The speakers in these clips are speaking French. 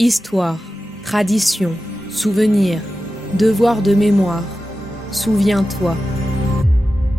Histoire, tradition, souvenir, devoir de mémoire. Souviens-toi.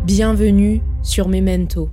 Bienvenue sur Memento.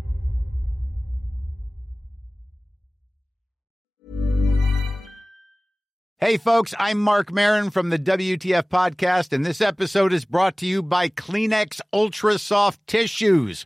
Hey, folks, I'm Mark Marin from the WTF Podcast, and this episode is brought to you by Kleenex Ultra Soft Tissues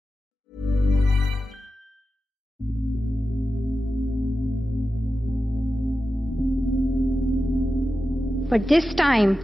But this time,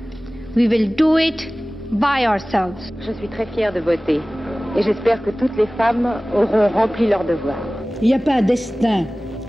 we will do it by ourselves. Je suis très fière de voter et j'espère que toutes les femmes auront rempli leur devoir. Il n'y a pas un destin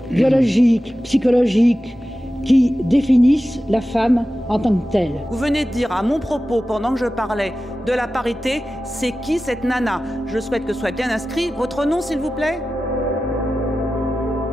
biologique, psychologique qui définisse la femme en tant que telle. Vous venez de dire à mon propos, pendant que je parlais de la parité, c'est qui cette nana? Je souhaite que soit bien inscrit votre nom, s'il vous plaît.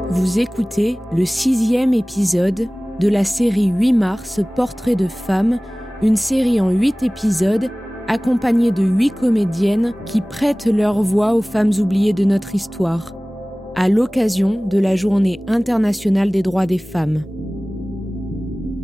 Vous écoutez le sixième épisode de la série 8 mars Portrait de femmes, une série en 8 épisodes accompagnée de 8 comédiennes qui prêtent leur voix aux femmes oubliées de notre histoire, à l'occasion de la Journée internationale des droits des femmes.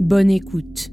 Bonne écoute.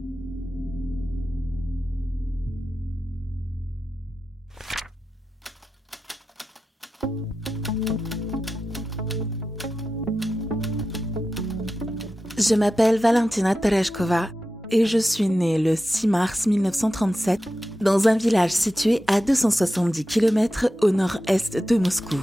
Je m'appelle Valentina Tereshkova et je suis née le 6 mars 1937 dans un village situé à 270 km au nord-est de Moscou.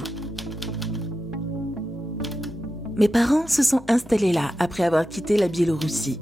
Mes parents se sont installés là après avoir quitté la Biélorussie.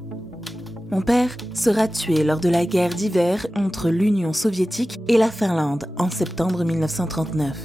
Mon père sera tué lors de la guerre d'hiver entre l'Union soviétique et la Finlande en septembre 1939.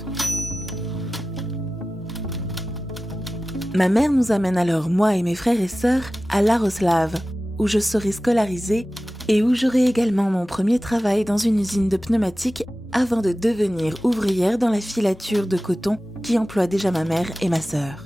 Ma mère nous amène alors, moi et mes frères et sœurs, à Laroslav, où je serai scolarisée et où j'aurai également mon premier travail dans une usine de pneumatiques avant de devenir ouvrière dans la filature de coton qui emploie déjà ma mère et ma sœur.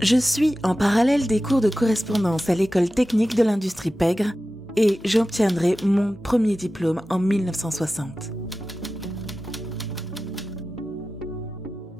Je suis en parallèle des cours de correspondance à l'école technique de l'industrie pègre et j'obtiendrai mon premier diplôme en 1960.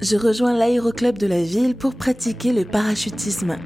Je rejoins l'aéroclub de la ville pour pratiquer le parachutisme.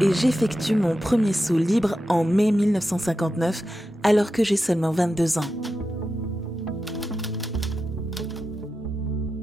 Et j'effectue mon premier saut libre en mai 1959 alors que j'ai seulement 22 ans.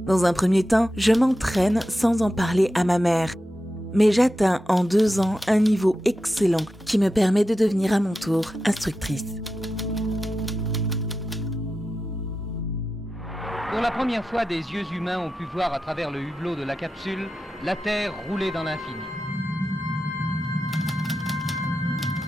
Dans un premier temps, je m'entraîne sans en parler à ma mère, mais j'atteins en deux ans un niveau excellent qui me permet de devenir à mon tour instructrice. Première fois, des yeux humains ont pu voir à travers le hublot de la capsule la Terre rouler dans l'infini.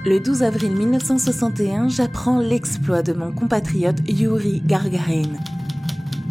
Le 12 avril 1961, j'apprends l'exploit de mon compatriote Yuri Gagarin,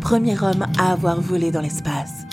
premier homme à avoir volé dans l'espace.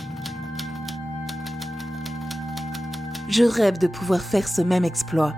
Je rêve de pouvoir faire ce même exploit.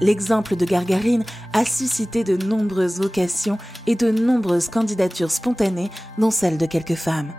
L'exemple de Gargarine a suscité de nombreuses vocations et de nombreuses candidatures spontanées, dont celle de quelques femmes.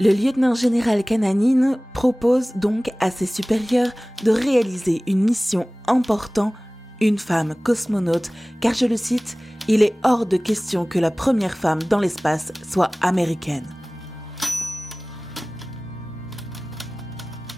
Le lieutenant général Kananine propose donc à ses supérieurs de réaliser une mission emportant une femme cosmonaute, car je le cite, il est hors de question que la première femme dans l'espace soit américaine.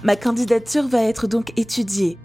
Ma candidature va être donc étudiée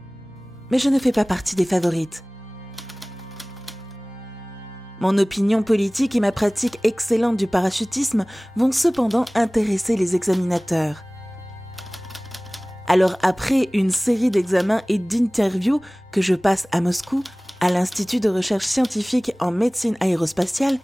mais je ne fais pas partie des favorites. Mon opinion politique et ma pratique excellente du parachutisme vont cependant intéresser les examinateurs. Alors après une série d'examens et d'interviews que je passe à Moscou, à l'Institut de recherche scientifique en médecine aérospatiale,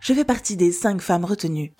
je fais partie des cinq femmes retenues.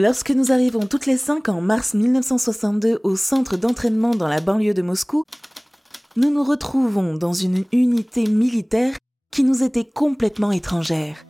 Lorsque nous arrivons toutes les cinq en mars 1962 au centre d'entraînement dans la banlieue de Moscou, nous nous retrouvons dans une unité militaire qui nous était complètement étrangère.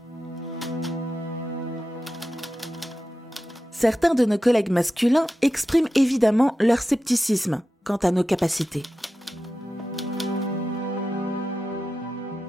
Certains de nos collègues masculins expriment évidemment leur scepticisme quant à nos capacités.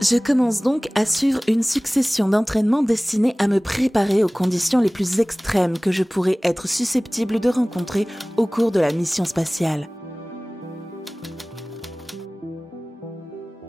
Je commence donc à suivre une succession d'entraînements destinés à me préparer aux conditions les plus extrêmes que je pourrais être susceptible de rencontrer au cours de la mission spatiale.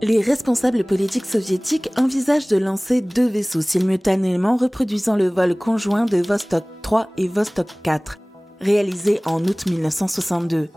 Les responsables politiques soviétiques envisagent de lancer deux vaisseaux simultanément reproduisant le vol conjoint de Vostok 3 et Vostok 4, réalisé en août 1962.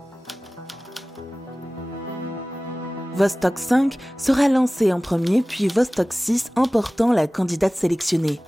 Vostok 5 sera lancé en premier, puis Vostok 6 emportant la candidate sélectionnée.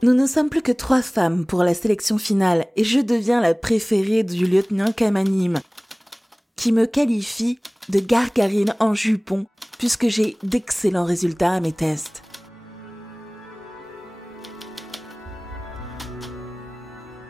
Nous ne sommes plus que trois femmes pour la sélection finale et je deviens la préférée du lieutenant Kamanim, qui me qualifie de gargarine en jupon puisque j'ai d'excellents résultats à mes tests.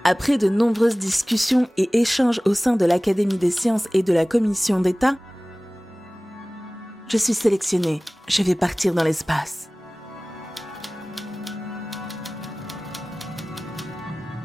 Après de nombreuses discussions et échanges au sein de l'Académie des sciences et de la Commission d'État, je suis sélectionnée. Je vais partir dans l'espace.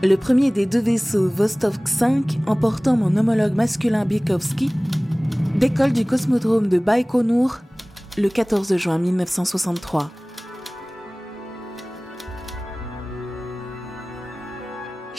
Le premier des deux vaisseaux Vostok 5, emportant mon homologue masculin Bikovsky, décolle du cosmodrome de Baïkonour le 14 juin 1963.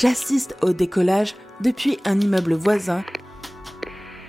J'assiste au décollage depuis un immeuble voisin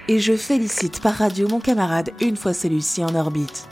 et je félicite par radio mon camarade une fois celui-ci en orbite.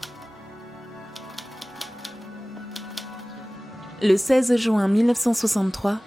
Le 16 juin 1963,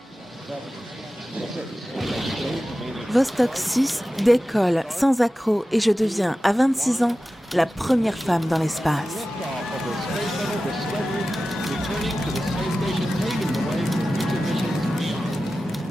Vostok 6 décolle sans accroc et je deviens à 26 ans la première femme dans l'espace.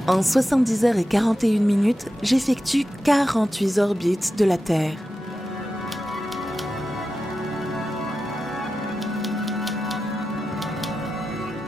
En 70 heures et 41 minutes, j'effectue 48 orbites de la Terre.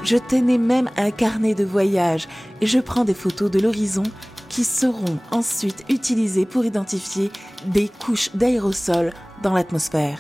Je tenais même un carnet de voyage et je prends des photos de l'horizon qui seront ensuite utilisées pour identifier des couches d'aérosols dans l'atmosphère.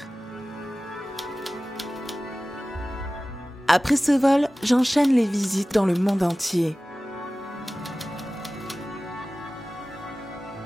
Après ce vol, j'enchaîne les visites dans le monde entier.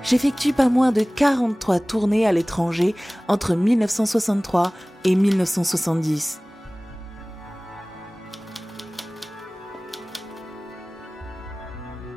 J'effectue pas moins de 43 tournées à l'étranger entre 1963 et 1970.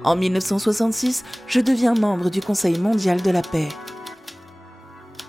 En 1966, je deviens membre du Conseil mondial de la paix.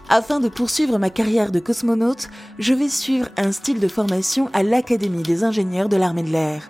Afin de poursuivre ma carrière de cosmonaute, je vais suivre un style de formation à l'Académie des ingénieurs de l'armée de l'air.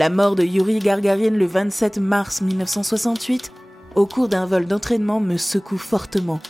La mort de Yuri Gargarin le 27 mars 1968, au cours d'un vol d'entraînement, me secoue fortement.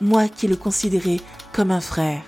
Moi qui le considérais comme un frère.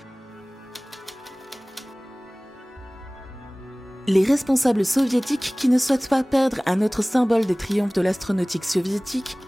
Les responsables soviétiques qui ne souhaitent pas perdre un autre symbole des triomphes de l'astronautique soviétique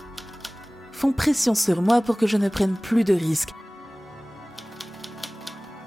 font pression sur moi pour que je ne prenne plus de risques.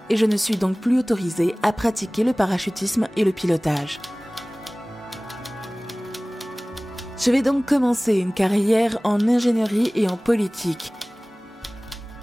Et je ne suis donc plus autorisée à pratiquer le parachutisme et le pilotage. Je vais donc commencer une carrière en ingénierie et en politique.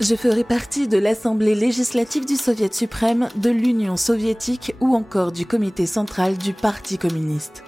Je ferai partie de l'Assemblée législative du Soviet suprême, de l'Union soviétique ou encore du comité central du Parti communiste.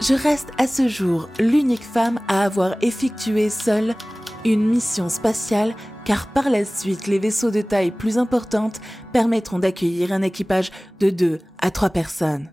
Je reste à ce jour l'unique femme à avoir effectué seule une mission spatiale car par la suite les vaisseaux de taille plus importante permettront d'accueillir un équipage de 2 à 3 personnes.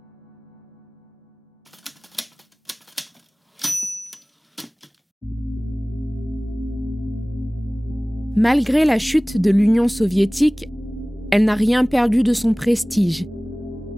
Malgré la chute de l'Union soviétique, elle n'a rien perdu de son prestige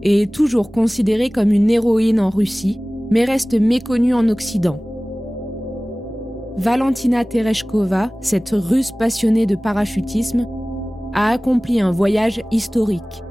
et est toujours considérée comme une héroïne en Russie, mais reste méconnue en Occident. Valentina Tereshkova, cette russe passionnée de parachutisme, a accompli un voyage historique.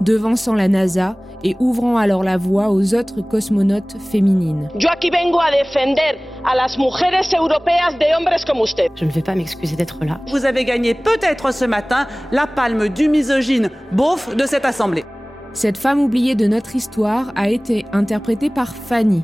Devançant la NASA et ouvrant alors la voie aux autres cosmonautes féminines. Je ne vais pas m'excuser d'être là. Vous avez gagné peut-être ce matin la palme du misogyne beauf de cette assemblée. Cette femme oubliée de notre histoire a été interprétée par Fanny.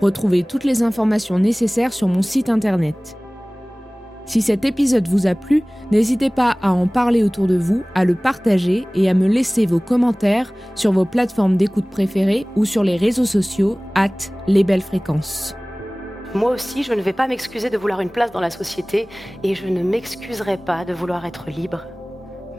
Retrouvez toutes les informations nécessaires sur mon site internet. Si cet épisode vous a plu, n'hésitez pas à en parler autour de vous, à le partager et à me laisser vos commentaires sur vos plateformes d'écoute préférées ou sur les réseaux sociaux at les belles fréquences. Moi aussi, je ne vais pas m'excuser de vouloir une place dans la société et je ne m'excuserai pas de vouloir être libre,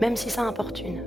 même si ça importune.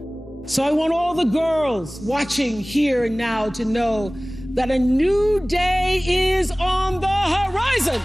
So I want all the girls watching here and now to know that a new day is on the horizon.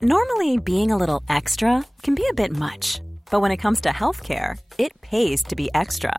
Normally, being a little extra can be a bit much, but when it comes to healthcare, it pays to be extra.